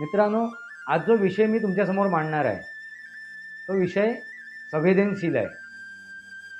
मित्रांनो आज जो विषय मी तुमच्यासमोर मांडणार आहे तो विषय संवेदनशील आहे.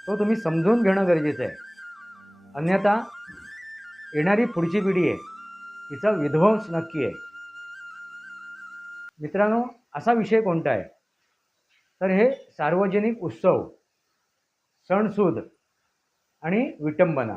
तो तुम्ही समजून घेणं गरजेचं आहे. अन्यथा येणारी पुढची पिढी आहे तिचा विध्वंस नक्की आहे. मित्रांनो असा विषय कोणता आहे? तर हे सार्वजनिक उत्सव सणसूद आणि विटंबना.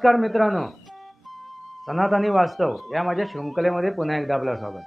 नमस्कार मित्रांनो. सनातनी वास्तव या माझ्या शृंखलेमध्ये पुन्हा एकदा आपलं स्वागत.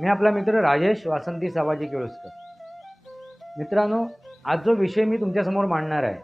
मी आपला मित्र राजेश वासंती साबाजी केळुसकर. मित्रांनो आज जो विषय मी तुमच्यासमोर मांडणार आहे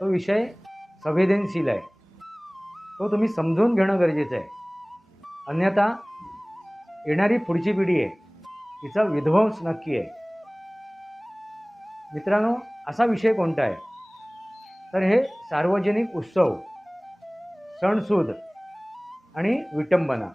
तो विषय संवेदनशील आहे. तो तुम्ही समजून घेणं गरजेचं आहे. अन्यथा येणारी पुढची पिढी आहे तिचा विध्वंस नक्की आहे. मित्रांनो असा विषय कोणता आहे? तर हे सार्वजनिक उत्सव सणसूद आणि विटंबना.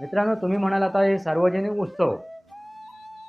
मित्रांनो तुम्ही म्हणाल आता हे सार्वजनिक उत्सव.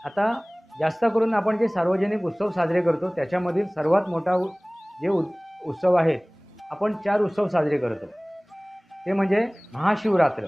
आता जास्त करून आपण जे सार्वजनिक उत्सव साजरे करतो त्याच्यामधील सर्वात मोठा जे उ उत्सव आहेत आपण चार उत्सव साजरे करतो. ते म्हणजे महाशिवरात्र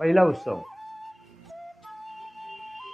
पहिला उत्सव.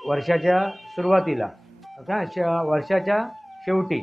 वर्षाच्या सुरुवातीला का श वर्षाच्या शेवटी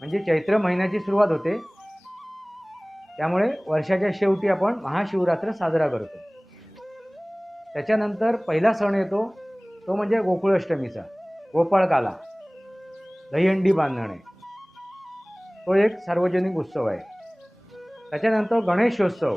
म्हणजे चैत्र महिन्याची सुरुवात होते त्यामुळे वर्षाच्या शेवटी आपण महाशिवरात्र साजरा करतो. त्याच्यानंतर पहिला सण येतो तो म्हणजे गोकुळाष्टमीचा गोपाळकाला दहीहंडी बांधणे. तो एक सार्वजनिक उत्सव आहे. त्याच्यानंतर गणेशोत्सव.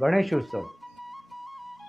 गणेशोत्सव.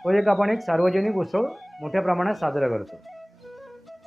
तो एक आपण एक सार्वजनिक उत्सव मोठ्या प्रमाणात साजरा करतो.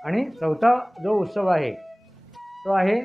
आणि चौथा जो उत्सव आहे तो आहे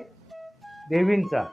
देवींचा.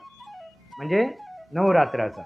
म्हणजे नवरात्राचा.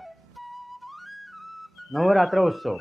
नवरात्र उत्सव.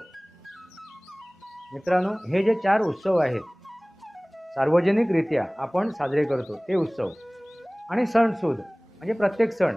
मित्रांनो हे जे चार उत्सव आहेत सार्वजनिकरित्या आपण साजरे करतो ते उत्सव. आणि सणसूद म्हणजे प्रत्येक सण.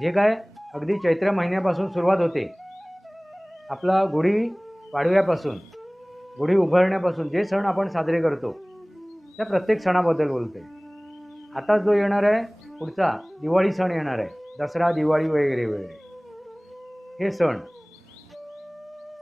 जे काय अगदी चैत्र महिन्यापासून सुरुवात होते आपला गुढी पाडव्यापासून गुढी उभारण्यापासून जे सण आपण साजरे करतो त्या प्रत्येक सणाबद्दल बोलते आता जो येणार आहे पुढचा दिवाळी सण येणार आहे. दसरा दिवाळी वगैरे वगैरे हे सण.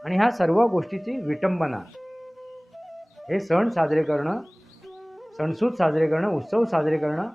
आणि ह्या सर्व गोष्टीची विटंबना. हे सण साजरे करणं सणसूद साजरे करणं उत्सव साजरे करणं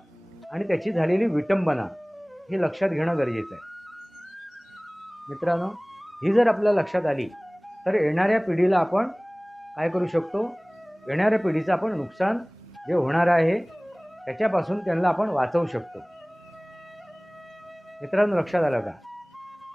आणि त्याची झालेली विटंबना हे लक्षात घेणं गरजेचं आहे. मित्रांनो ही जर आपल्याला लक्षात आली तर येणाऱ्या पिढीला आपण काय करू शकतो? येणाऱ्या पिढीचं आपण नुकसान जे होणार आहे त्याच्यापासून त्यांना आपण वाचवू शकतो. मित्रांनो लक्षात आलं का?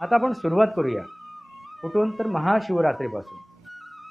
आता आपण सुरुवात करूया. कुठून? तर महाशिवरात्रीपासून.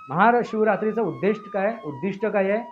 महाशिवरात्रीचं उद्दिष्ट काय? उद्दिष्ट काय आहे?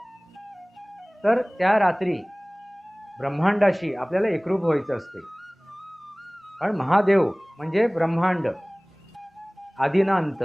तर त्या रात्री ब्रह्मांडाशी आपल्याला एकरूप व्हायचं असते. कारण महादेव म्हणजे ब्रह्मांड आदिना अंत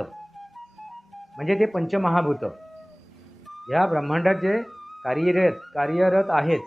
म्हणजे ते पंचमहाभूत. या ब्रह्मांडात जे कार्यरत कार्यरत आहेत.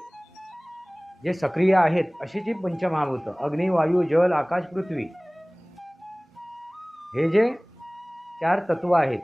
जे सक्रिय आहेत अशी जी पंचमहाभूत अग्नी वायू जल आकाश पृथ्वी हे जे चार तत्व आहेत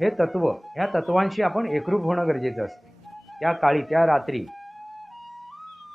हे तत्व ह्या तत्वांशी आपण एकरूप होणं गरजेचं असते. त्या काळी त्या रात्री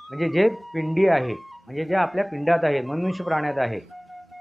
म्हणजे जे पिंडी आहे म्हणजे जे आपल्या पिंडात आहे मनुष्य प्राण्यात आहे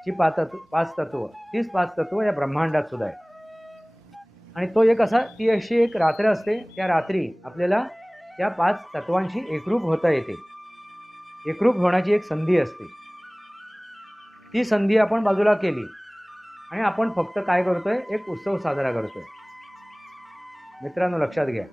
जी पाच तत्व पाच तत्व तीच पाच तत्व या ब्रह्मांडात सुद्धा आहे आणि तो एक असा ती अशी एक रात्र असते त्या रात्री आपल्याला त्या पाच तत्वांशी एकरूप होता येते. एकरूप होण्याची एक संधी असते. ती संधी आपण बाजूला केली आणि आपण फक्त काय करतोय? एक उत्सव साजरा करतोय. मित्रांनो लक्षात घ्या.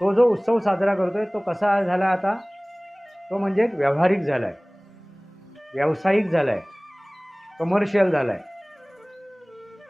तो जो उत्सव साजरा करतोय तो कसा झाला आता? तो म्हणजे एक व्यावहारिक झाला आहे व्यावसायिक झाला आहे कमर्शियल झाला आहे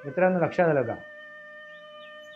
मित्रांनो लक्षात आलं का?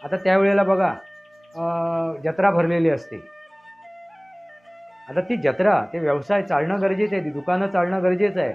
आता त्यावेळेला बघा. जत्रा भरलेली असते. आता ती जत्रा ते व्यवसाय चालणं गरजेचं आहे ती दुकानं चालणं गरजेचं आहे.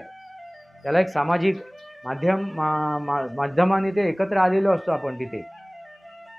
त्याला एक सामाजिक माध्यम मा मा माध्यमाने ते एकत्र आलेलो असतो आपण तिथे.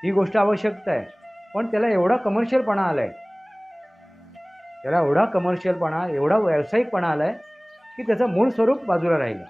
ही गोष्ट आवश्यकता आहे. पण त्याला एवढा कमर्शियलपणा आला आहे त्याला एवढा कमर्शियलपणा एवढा व्यावसायिकपणा आला आहे की त्याचं मूळ स्वरूप बाजूला राहिलं.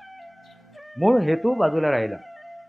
मूळ हेतू बाजूला राहिला.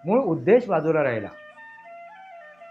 मूळ उद्देश बाजूला राहिला.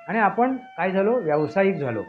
आणि आपण काय झालो? व्यावसायिक झालो.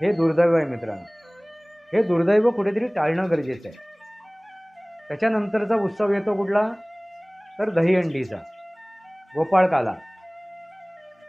हे दुर्दैव आहे मित्रांनो. हे दुर्दैव कुठेतरी टाळणं गरजेचं आहे. त्याच्यानंतरचा उत्सव येतो कुठला? तर दहीहंडीचा. गोपाळ काला.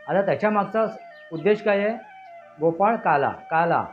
आता त्याच्या मागचा उद्देश काय आहे? गोपाळ काला काला.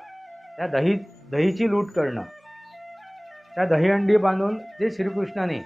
त्या दही दहीची लूट करणं. त्या दहीहंडी बांधून जे श्रीकृष्णाने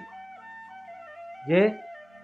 जे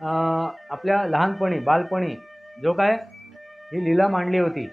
आपल्या लहानपणी बालपणी जो काय? ही लीला मांडली होती.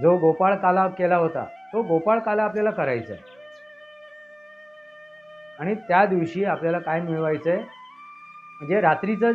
जो गोपाळ काला केला होता तो गोपाळ काला आपल्याला करायचा आहे. आणि त्या दिवशी आपल्याला काय मिळवायचं आहे? म्हणजे रात्रीचा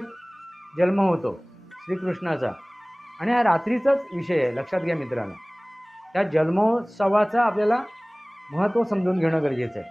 जन्म होतो श्रीकृष्णाचा. आणि हा रात्रीचाच विषय आहे लक्षात घ्या मित्रांनो. त्या जन्मोत्सवाचं आपल्याला महत्त्व समजून घेणं गरजेचं आहे.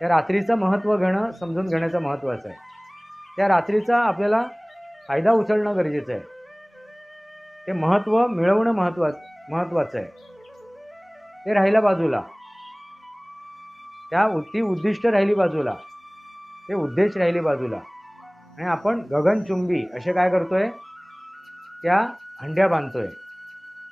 त्या रात्रीचं महत्त्व घेणं समजून घेण्याचं महत्त्वाचं आहे. त्या रात्रीचा आपल्याला फायदा उचलणं गरजेचं आहे. ते महत्त्व मिळवणं महत्वा महत्त्वाचं आहे. ते राहिलं बाजूला. त्या उ- ती उद्दिष्ट राहिली बाजूला. ते उद्देश राहिले बाजूला. आणि आपण गगनचुंबी असे काय करतो आहे त्या हंड्या बांधतो आहे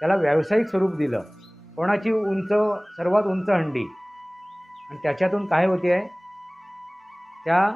त्याला व्यावसायिक स्वरूप दिलं. कोणाची उंच सर्वात उंच हंडी? आणि त्याच्यातून काय होते? आहे त्या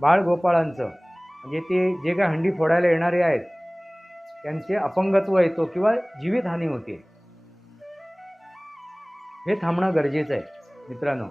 बाळगोपाळांचं. म्हणजे ते जे काय हंडी फोडायला येणारे आहेत त्यांचे अपंगत्व येतो किंवा जीवितहानी होते. हे थांबणं गरजेचं आहे मित्रांनो.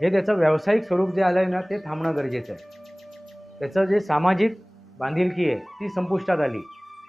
हे त्याचं व्यावसायिक स्वरूप जे आलं आहे ना ते थांबणं गरजेचं आहे. त्याचं जे सामाजिक बांधिलकी आहे ती संपुष्टात आली.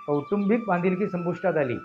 कौटुंबिक बांधिलकी संपुष्टात आली.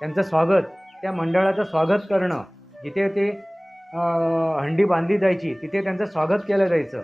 त्यांचं स्वागत त्या मंडळाचं स्वागत करणं जिथे ते हंडी बांधली जायची तिथे त्यांचं स्वागत केलं जायचं.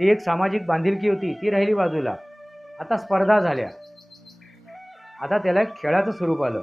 ती एक सामाजिक बांधिलकी होती ती राहिली बाजूला. आता स्पर्धा झाल्या. आता त्याला एक खेळाचं स्वरूप आलं.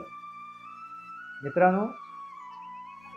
मित्रांनो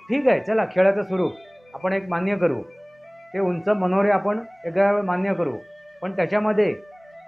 ठीक आहे चला खेळाचं स्वरूप. आपण एक मान्य करू. ते उंच मनोरे आपण एका वेळ मान्य करू. पण त्याच्यामध्ये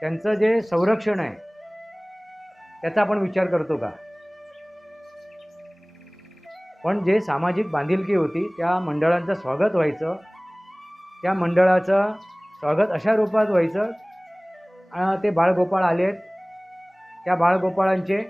त्यांचं जे संरक्षण आहे त्याचा आपण विचार करतो का? पण जे सामाजिक बांधिलकी होती त्या मंडळांचं स्वागत व्हायचं. त्या मंडळाचं स्वागत अशा रूपात व्हायचं. ते बाळगोपाळ आलेत. त्या बाळगोपाळांचे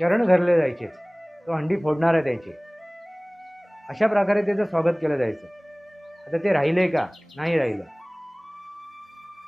चरण घरले जायचे. तो हंडी फोडणारा त्याचे. अशा प्रकारे त्याचं स्वागत केलं जायचं. आता ते राहिले का? नाही राहिलं.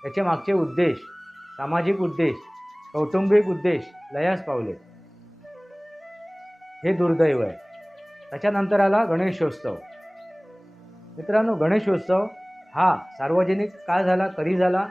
त्याचे मागचे उद्देश सामाजिक उद्देश कौटुंबिक उद्देश लयास पावले. हे दुर्दैव आहे. त्याच्यानंतर आला गणेशोत्सव. मित्रांनो गणेशोत्सव हा सार्वजनिक काळ झाला कधी झाला?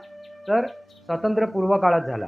तर स्वातंत्र्यपूर्व काळात झाला.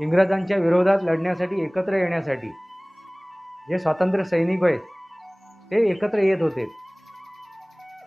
इंग्रजांच्या विरोधात लढण्यासाठी एकत्र येण्यासाठी. जे स्वातंत्र्य सैनिक आहेत ते एकत्र येत होते.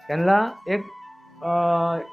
त्यांना एक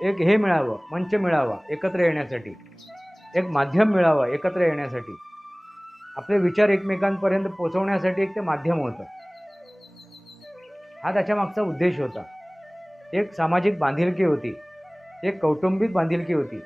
एक हे मिळावं मंच मिळावा एकत्र येण्यासाठी. एक माध्यम मिळावं एकत्र येण्यासाठी. आपले विचार एकमेकांपर्यंत पोचवण्यासाठी एक ते माध्यम होतं. हा त्याच्या मागचा उद्देश होता. एक सामाजिक बांधिलकी होती. एक कौटुंबिक बांधिलकी होती.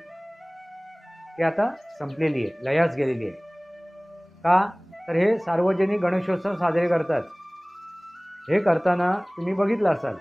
ती आता संपलेली आहे लयास गेलेली आहे. का? तर हे सार्वजनिक गणेशोत्सव साजरे करतात. हे करताना तुम्ही बघितलं असाल.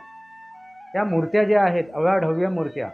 त्या मूर्त्या ज्या आहेत अव्याढव्य मूर्त्या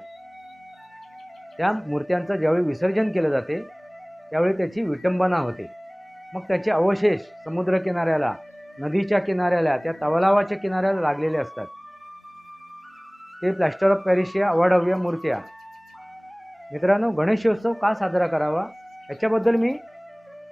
त्या मूर्त्यांचं ज्यावेळी विसर्जन केलं जाते त्यावेळी त्याची विटंबना होते. मग त्याचे अवशेष समुद्रकिनाऱ्याला नदीच्या किनाऱ्याला त्या तलावाच्या किनाऱ्याला लागलेले असतात. ते प्लॅस्टर ऑफ पॅरिस या अवाढव्य मूर्त्या. मित्रांनो गणेशोत्सव का साजरा करावा? याच्याबद्दल मी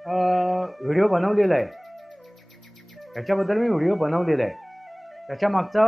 व्हिडिओ बनवलेला आहे. याच्याबद्दल मी व्हिडिओ बनवलेला आहे. त्याच्यामागचा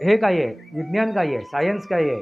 हे काय आहे? विज्ञान काय आहे? सायन्स काय आहे?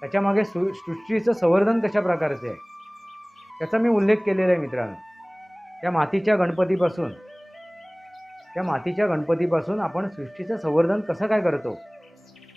त्याच्यामागे सु सृष्टीचं संवर्धन कशा प्रकारचं आहे? त्याचा मी उल्लेख केलेला आहे मित्रांनो. त्या मातीच्या गणपतीपासून त्या मातीच्या गणपतीपासून आपण सृष्टीचं संवर्धन कसं काय करतो?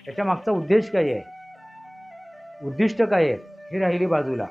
त्याच्या मागचा उद्देश काय आहे? उद्दिष्ट काय आहे? ही राहिली बाजूला.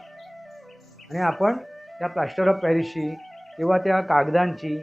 आणि आपण त्या प्लास्टर ऑफ पॅरिसची किंवा त्या कागदांची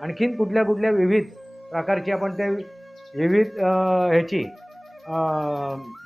आणखीन कुठल्या कुठल्या विविध प्रकारची आपण त्या विविध ह्याची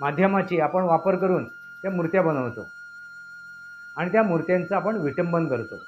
माध्यमाची आपण वापर करून त्या मूर्त्या बनवतो. आणि त्या मूर्त्यांचं आपण विटंबन करतो.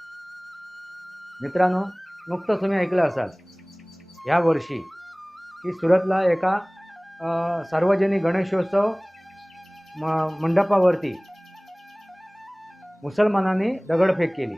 मित्रांनो नुकतंच तुम्ही ऐकलं असाल ह्या वर्षी की सुरतला एका सार्वजनिक गणेशोत्सव म मंडपावरती मुसलमानांनी दगडफेक केली.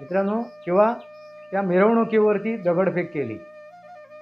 मित्रांनो किंवा त्या मिरवणुकीवरती दगडफेक केली.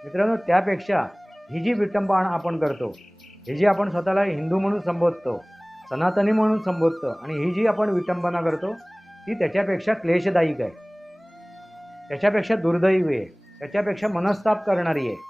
मित्रांनो त्यापेक्षा ही जी विटंबना आपण करतो ही जी आपण स्वतःला हिंदू म्हणून संबोधतो सनातनी म्हणून संबोधतो आणि ही जी आपण विटंबना करतो ती त्याच्यापेक्षा क्लेशदायक आहे. त्याच्यापेक्षा दुर्दैवी आहे. त्याच्यापेक्षा मनस्ताप करणारी आहे.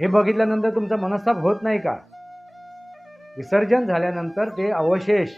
हे बघितल्यानंतर तुमचा मनस्ताप होत नाही का? विसर्जन झाल्यानंतर ते अवशेष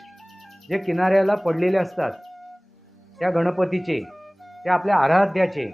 जे किनाऱ्याला पडलेले असतात त्या गणपतीचे त्या आपल्या आराध्याचे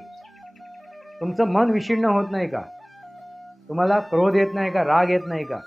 तुमचं मन विषीर्ण होत नाही का? तुम्हाला क्रोध येत नाही का? राग येत नाही का?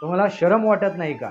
तुम्हाला शरम वाटत नाही का?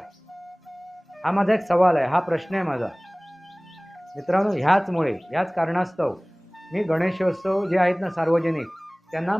हा माझा एक सवाल आहे हा प्रश्न आहे माझा. मित्रांनो ह्याचमुळे ह्याच कारणास्तव मी गणेशोत्सव जे आहेत ना सार्वजनिक त्यांना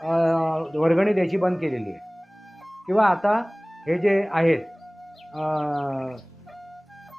वर्गणी द्यायची बंद केलेली आहे. किंवा आता हे जे आहेत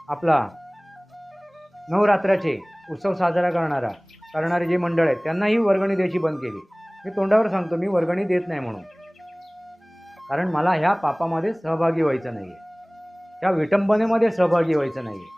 आपला नवरात्राचे उत्सव साजरा करणारा करणारे जे मंडळ आहेत त्यांनाही वर्गणी द्यायची बंद केली. मी तोंडावर सांगतो मी वर्गणी देत नाही म्हणून. कारण मला ह्या पापामध्ये सहभागी व्हायचं नाही आहे त्या विटंबनेमध्ये सहभागी व्हायचं नाही आहे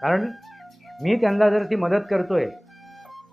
कारण मी त्यांना जर ती मदत करतोय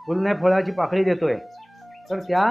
फुल नाही फळाची पाकळी देतोय तर त्या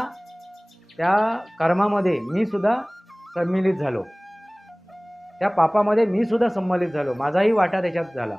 त्या कर्मामध्ये मी सुद्धा सम्मिलित झालो. त्या पापामध्ये मी सुद्धा संमिलित झालो. माझाही वाटा त्याच्यात झाला.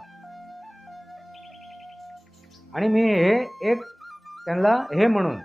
आणि मी हे एक त्यांना हे म्हणून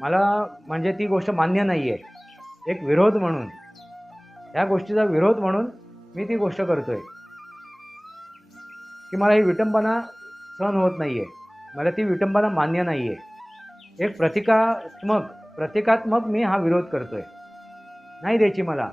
मला म्हणजे ती गोष्ट मान्य नाही आहे एक विरोध म्हणून ह्या गोष्टीचा विरोध म्हणून मी ती गोष्ट करतोय. की मला ही विटंबना सहन होत नाही आहे मला ती विटंबना मान्य नाही आहे एक प्रतिकात्मक प्रतिकात्मक मी हा विरोध करतोय. नाही द्यायची मला.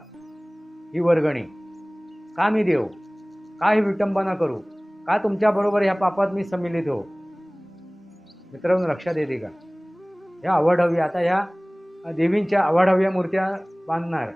ही वर्गणी. का मी देऊ? का ही विटंबना करू? का तुमच्याबरोबर ह्या पापात मी सम्मिलित हो? मित्रांनो लक्षात येते का? ह्या अवाढव्य आता ह्या देवींच्या अवाढव्य मूर्त्या बांधणार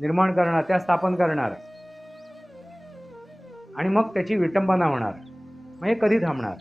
निर्माण करणार त्या स्थापन करणार. आणि मग त्याची विटंबना होणार. मग हे कधी थांबणार?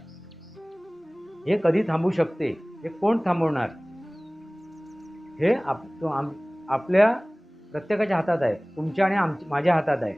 हे कधी थांबू शकते? हे कोण थांबवणार? हे आप तो आम आपल्या प्रत्येकाच्या हातात आहे. तुमच्या आणि आमच्या माझ्या हातात आहे.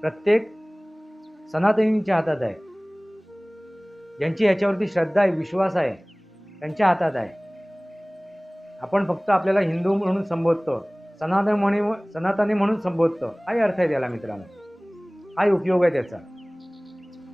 प्रत्येक सनातनींच्या हातात आहे. ज्यांची ह्याच्यावरती श्रद्धा आहे विश्वास आहे त्यांच्या हातात आहे. आपण फक्त आपल्याला हिंदू म्हणून संबोधतो. सनातन म्हणे सनातनी म्हणून संबोधतो. काय अर्थ आहे त्याला मित्रांनो. काय उपयोग आहे त्याचा.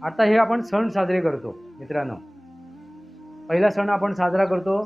आता हे आपण सण साजरे करतो मित्रांनो. पहिला सण आपण साजरा करतो.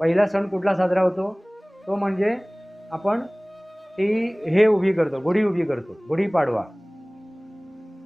पहिला सण कुठला साजरा होतो? तो म्हणजे आपण ती हे उभी करतो गुढी उभी करतो गुढीपाडवा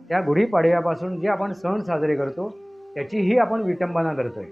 त्या गुढीपाडव्यापासून जे आपण सण साजरे करतो त्याचीही आपण विटंबना करतोय.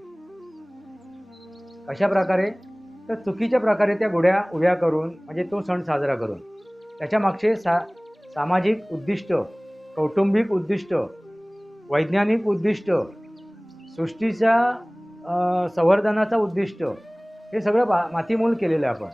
कशा प्रकारे तर चुकीच्या प्रकारे त्या गुढ्या उभ्या करून म्हणजे तो सण साजरा करून. त्याच्या मागचे सा सामाजिक उद्दिष्ट कौटुंबिक उद्दिष्ट वैज्ञानिक उद्दिष्ट सृष्टीच्या संवर्धनाचा उद्दिष्ट हे सगळं बा मातीमोल केलेलं आहे आपण.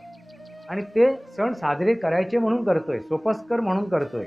आणि ते सण साजरे करायचे म्हणून करतोय सोपस्कर म्हणून करतोय.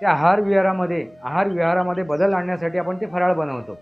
त्या आहार विहारामध्ये आहार विहारामध्ये बदल आणण्यासाठी आपण ते फराळ बनवतो.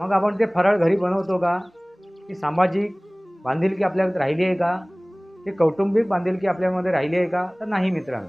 मग आपण ते फराळ घरी बनवतो का? की सामाजिक बांधिलकी आपल्यात राहिली आहे का? ते कौटुंबिक बांधिलकी आपल्यामध्ये राहिली आहे का? तर नाही मित्रांनो.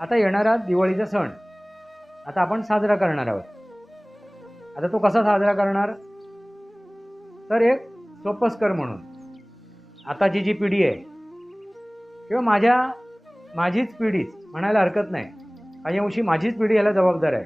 आता येणारा दिवाळीचा सण. आता आपण साजरा करणार आहोत. आता तो कसा साजरा करणार? तर एक सोपस्कर म्हणून. आताची जी पिढी आहे किंवा माझ्या माझीच पिढीच म्हणायला हरकत नाही. काही अंशी माझीच पिढी याला जबाबदार आहे.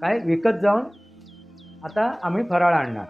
काय? विकत जाऊन आता आम्ही फराळ आणणार.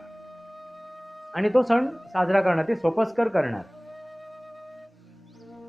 आणि तो सण साजरा करणार ते सोपस्कर करणार.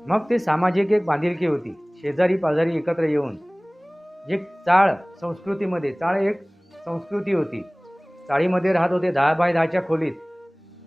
मग ते सामाजिक एक बांधिलकी होती. शेजारी पाजारी एकत्र येऊन. जे चाळ संस्कृतीमध्ये चाळ एक संस्कृती होती. चाळीमध्ये राहत होते दहा बाय दहाच्या खोलीत.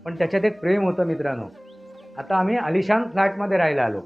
पण त्याच्यात एक प्रेम होतं मित्रांनो. आता आम्ही आलिशान फ्लॅटमध्ये राहायला आलो.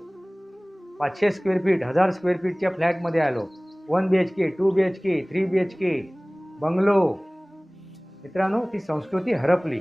पाचशे स्क्वेअर फीट हजार स्क्वेअर फीटच्या फ्लॅटमध्ये आलो. One B H K two B H K three B H K bungalow. मित्रांनो ती संस्कृती हरपली.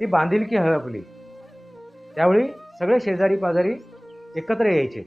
ती बांधिलकी हरपली. त्यावेळी सगळे शेजारी पाजारी एकत्र यायचे.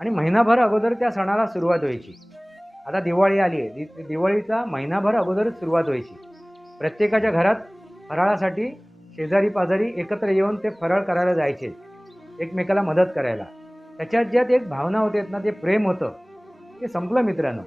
आणि महिनाभर अगोदर त्या सणाला सुरुवात व्हायची. आता दिवाळी आली आहे. दि दिवाळीचा महिनाभर अगोदर सुरुवात व्हायची. प्रत्येकाच्या घरात फराळासाठी शेजारी पाजारी एकत्र येऊन ते फराळ करायला जायचे. एकमेकाला मदत करायला. त्याच्यात ज्यात एक भावना होते ना ते प्रेम होतं. ते संपलं मित्रांनो.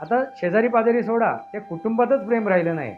आता शेजारी पाजारी सोडा ते कुटुंबातच प्रेम राहिलं नाही.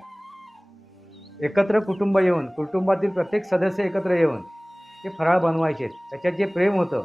एकत्र कुटुंब येऊन कुटुंबातील प्रत्येक सदस्य एकत्र येऊन ते फराळ बनवायचे. त्याच्यात जे प्रेम होतं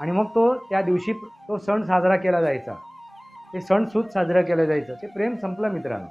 आणि मग तो त्या दिवशी तो सण साजरा केला जायचा. ते सणसूद साजरा केलं जायचं. ते प्रेम संपलं मित्रांनो.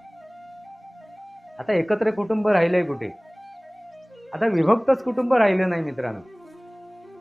आता एकत्र कुटुंब राहिलंय कुठे? आता विभक्तच कुटुंब राहिलं नाही मित्रांनो.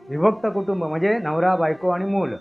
विभक्त कुटुंब म्हणजे नवरा बायको आणि मूल.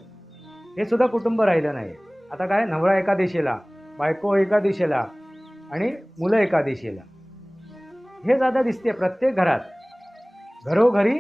हे सुद्धा कुटुंब राहिलं नाही आता काय? नवरा एका दिशेला बायको एका दिशेला आणि मुलं एका दिशेला हे आता दिसते प्रत्येक घरात. घरोघरी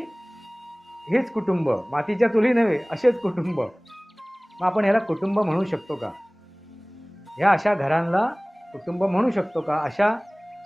हेच कुटुंब मातीच्या चुली नव्हे असेच कुटुंब. मग आपण ह्याला कुटुंब म्हणू शकतो का? ह्या अशा घरांना कुटुंब म्हणू शकतो का? अशा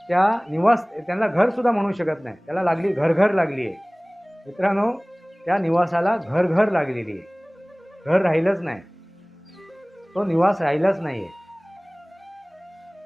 त्या निवास त्यांना घरसुद्धा म्हणू शकत नाही. त्याला लागली घरघर लागली आहे. मित्रांनो त्या निवासाला घरघर लागलेली आहे. घर राहिलंच नाही. तो निवास राहिलाच नाही आहे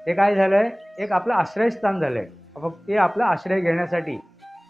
ते काय झालं आहे एक आपलं आश्रयस्थान झालं आहे फक्त ते आपला आश्रय घेण्यासाठी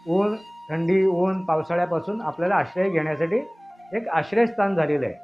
ऊन थंडी ऊन पावसाळ्यापासून आपल्याला आश्रय घेण्यासाठी एक आश्रयस्थान झालेलं आहे.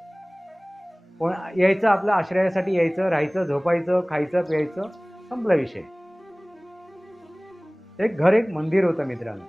कोण यायचं आपलं आश्रयासाठी यायचं राहायचं झोपायचं खायचं प्यायचं संपला विषय. एक घर एक मंदिर होतं मित्रांनो.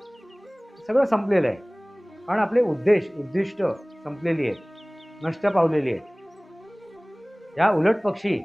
सगळं संपलेलं आहे. कारण आपले उद्देश उद्दिष्ट संपलेली आहेत. नष्ट पावलेली आहेत. या उलट पक्षी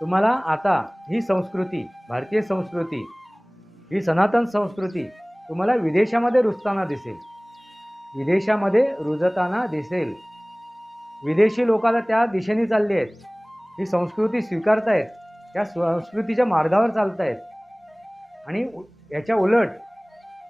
तुम्हाला आता ही संस्कृती भारतीय संस्कृती ही सनातन संस्कृती तुम्हाला विदेशामध्ये रुजताना दिसेल. विदेशामध्ये रुजताना दिसेल. विदेशी लोकाला त्या दिशेने चालली आहेत. ही संस्कृती स्वीकारतायत. त्या संस्कृतीच्या मार्गावर चालतायत. आणि याच्या उलट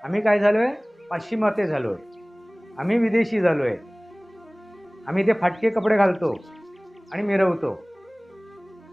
आम्ही काय झालो आहे पाश्चिमात्य झालो आहे आम्ही विदेशी झालो आहे आम्ही ते फाटके कपडे घालतो आणि मिरवतो.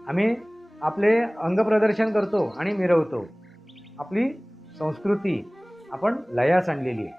आम्ही आपले अंगप्रदर्शन करतो आणि मिरवतो. आपली संस्कृती आपण लयास आणलेली आहे.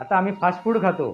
आता आम्ही फास्ट फूड खातो.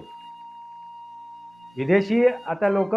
विदेशी आता लोक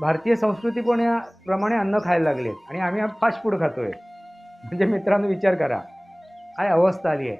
भारतीय संस्कृती पण प्रमाणे अन्न खायला लागलेत आणि आम्ही फास्ट फूड खातोय. म्हणजे मित्रांनो विचार करा. काय अवस्था आली आहे?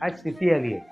काय स्थिती आली आहे?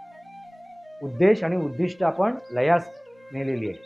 उद्देश आणि उद्दिष्ट आपण लयास नेलेली आहे.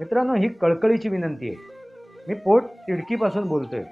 मित्रांनो ही कळकळीची विनंती आहे. मी पोट तिडकीपासून बोलतोय.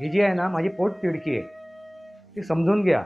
ही जी आहे ना माझी पोट तिडकी आहे. ती समजून घ्या.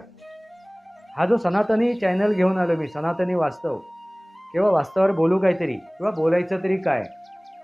हा जो सनातनी चॅनल घेऊन आलो मी सनातनी वास्तव किंवा वास्तवावर बोलू काहीतरी किंवा बोलायचं तरी काय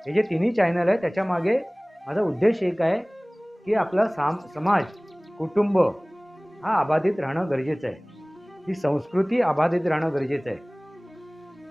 हे जे तिन्ही चॅनल आहे त्याच्यामागे माझा उद्देश एक आहे की आपला साम समाज कुटुंब हा अबाधित राहणं गरजेचं आहे. ही संस्कृती अबाधित राहणं गरजेचं आहे.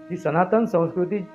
ही सनातन संस्कृती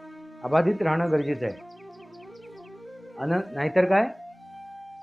अबाधित राहणं गरजेचं आहे. अन नाहीतर काय?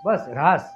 बस ऱ्हास.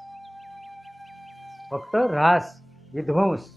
फक्त ऱ्हास विध्वंस.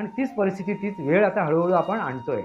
आणि तीच परिस्थिती तीच वेळ आता हळूहळू आपण आणतो आहे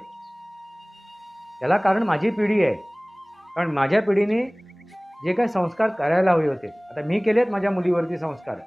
त्याला कारण माझी पिढी आहे. कारण माझ्या पिढीने जे काही संस्कार करायला हवे होते. आता मी केलेत माझ्या मुलीवरती संस्कार.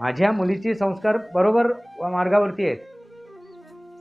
माझ्या मुलीचे संस्कार बरोबर मार्गावरती आहेत.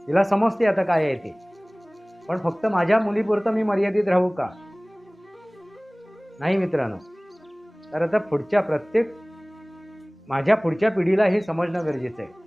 तिला समजते आता काय आहे ते. पण फक्त माझ्या मुलीपुरतं मी मर्यादित राहू का? नाही मित्रांनो. तर आता पुढच्या प्रत्येक माझ्या पुढच्या पिढीला हे समजणं गरजेचं आहे.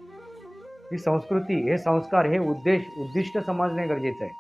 ही संस्कृती हे संस्कार हे उद्देश उद्दिष्ट समजणे गरजेचं आहे.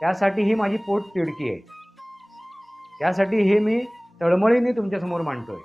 त्यासाठी ही माझी पोट तिडकी आहे. त्यासाठी हे मी तळमळीने तुमच्यासमोर मांडतोय.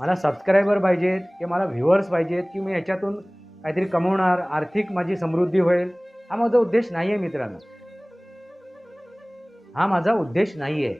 मला सबस्क्रायबर पाहिजेत किंवा मला व्ह्युअर्स पाहिजेत की मी याच्यातून काहीतरी कमवणार आर्थिक माझी समृद्धी होईल हा माझा उद्देश नाही आहे मित्रांनो. हा माझा उद्देश नाही आहे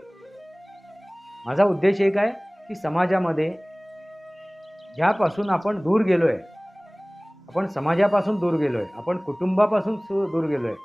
माझा उद्देश एक आहे की समाजामध्ये ज्यापासून आपण दूर गेलो आहे आपण समाजापासून दूर गेलो आहे आपण कुटुंबापासून सु दूर गेलो आहे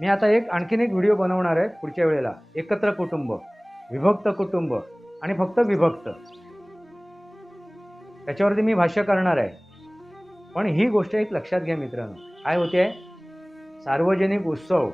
मी आता एक आणखीन एक व्हिडिओ बनवणार आहे पुढच्या वेळेला. एकत्र कुटुंब विभक्त कुटुंब आणि फक्त विभक्त. त्याच्यावरती मी भाष्य करणार आहे. पण ही गोष्ट एक लक्षात घ्या मित्रांनो. काय होते? सार्वजनिक उत्सव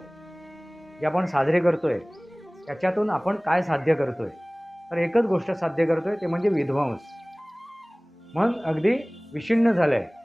जे आपण साजरे करतोय त्याच्यातून आपण काय साध्य करतोय? तर एकच गोष्ट साध्य करतोय ते म्हणजे विध्वंस. मन अगदी विषिण्ण झालं आहे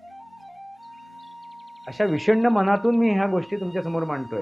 अशा विषण्ण मनातून मी ह्या गोष्टी तुमच्यासमोर मांडतोय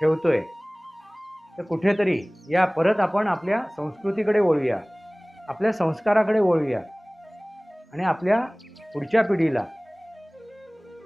ठेवतोय. तर कुठेतरी या परत आपण आपल्या संस्कृतीकडे वळूया आपल्या संस्काराकडे वळूया आणि आपल्या पुढच्या पिढीला.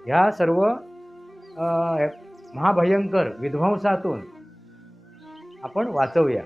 ह्या सर्व महाभयंकर विध्वंसातून आपण वाचवूया.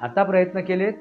आता प्रयत्न केलेत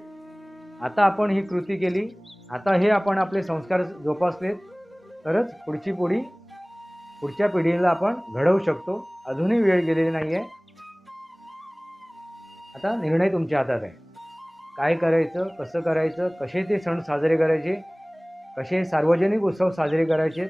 आता आपण ही कृती केली आता हे आपण आपले संस्कार जोपासलेत तरच पुढची पुढी पुढच्या पिढीला आपण घडवू शकतो. अजूनही वेळ गेलेली नाही आहे आता निर्णय तुमच्या हातात आहे. काय करायचं कसं करायचं कसे ते सण साजरे करायचे कसे सार्वजनिक उत्सव साजरे करायचे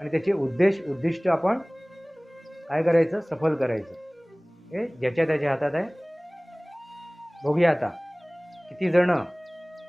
आणि त्याचे उद्देश उद्दिष्ट आपण काय करायचं सफल करायचं हे ज्याच्या त्याच्या हातात आहे. बघूया आता किती जणं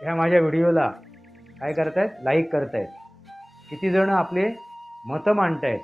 ह्या माझ्या व्हिडिओला काय करतायत लाईक करतायत. किती जणं आपले मतं मांडतायत.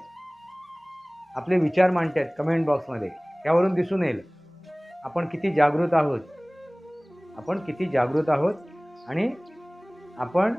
आपले विचार मांडतायत कमेंट बॉक्समध्ये त्यावरून दिसून येईल. आपण किती जागृत आहोत? आपण किती जागृत आहोत? आणि आपण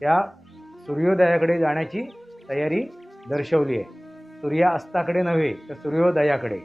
त्या सूर्योदयाकडे जाण्याची तयारी दर्शवली आहे. सूर्यास्ताकडे नव्हे तर सूर्योदयाकडे.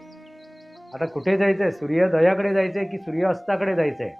आता कुठे जायचं आहे सूर्योदयाकडे जायचं आहे की सूर्यास्ताकडे जायचं आहे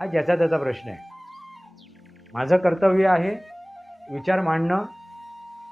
हा ज्याचा त्याचा प्रश्न आहे. माझं कर्तव्य आहे विचार मांडणं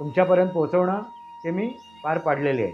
तुमच्यापर्यंत पोहोचवणं ते मी पार पाडलेले आहे.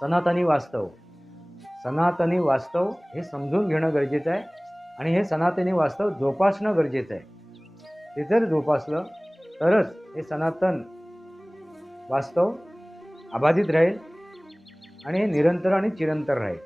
सनातनी वास्तव. सनातनी वास्तव हे समजून घेणं गरजेचं आहे आणि हे सनातनी वास्तव जोपासणं गरजेचं आहे. ते जर जोपासलं तरच हे सनातन वास्तव अबाधित राहील आणि हे निरंतर आणि चिरंतर राहील.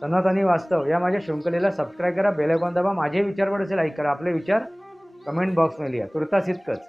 सनातनी वास्तव या माझ्या शृंखलेला सबस्क्राईब करा बेलायकॉन दाबा माझे विचार पण असेल ऐक करा. आपले विचार कमेंट बॉक्समध्ये लिहा. तुर्तास इतकंच.